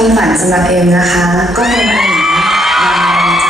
ความฝันสำหรับเอ็มนะคะ ก็เป็นเหมือนแรงบันดาลใจ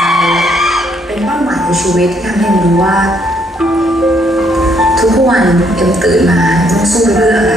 เป็นเป้าหมายในชีวิตที่ทำให้เอ็มรู้ว่า ทุกวันเอ็มตื่นมาต้องสู้เพื่ออะไร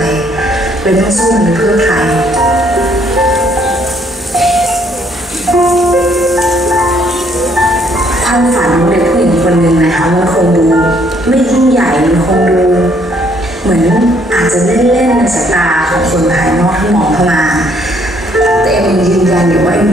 เป็นต้องสู้เพื่อใคร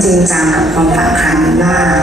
จริงจังกับความฝันครั้งนี้มาก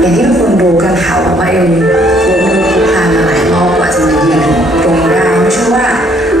อย่างที่ทุกคนรู้กันค่ะว่าเอ็มล้มลุกคลุกคลานมาหลายรอบกว่าจะมายืนตรงนี้ได้ไม่ใช่ว่า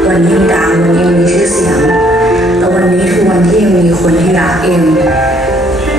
วันนี้เอ็มดังวันนี้เอ็มมีชื่อเสียง แต่วันนี้คือวันที่เอ็มมีคนที่รักเอ็ม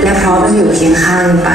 และพร้อมจะอยู่เคียงข้างเอ็มไป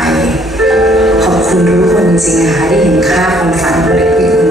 ขอบคุณทุกคนจริงๆนะคะที่เห็นค่าความฝันของเด็กผู้หญิง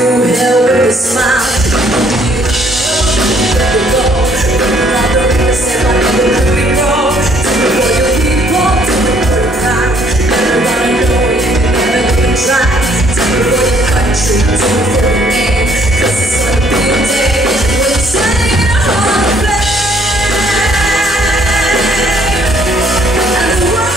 through hell with a smile.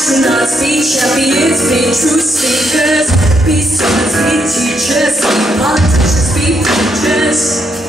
Astronauts, be champions, be true speakers. Be students, be teachers, be politicians, be preachers.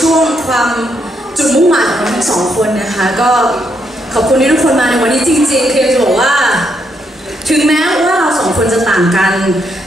ช่วงความจุดมุ่งหมายของเราทั้งสองคนนะคะ ก็ขอบคุณที่ทุกคนมาในวันนี้จริงๆคือจะบอกว่า ถึงแม้ว่าเราสองคนจะต่างกัน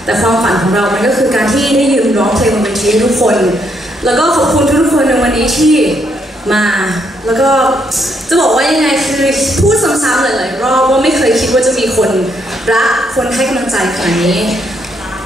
แต่ความฝันของเรา มันก็คือการที่ได้ยืนร้องเพลงบนเวทีให้ทุกคน แล้วก็ขอบคุณทุกๆคนในวันนี้ที่มาแล้วก็จะบอกว่ายังไงคือพูดซ้ำๆหลายๆรอบว่าไม่เคยคิดว่าจะมีคนรักคนให้กำลังใจขนาดนี้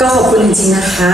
ก็ขอบคุณจริงๆนะคะ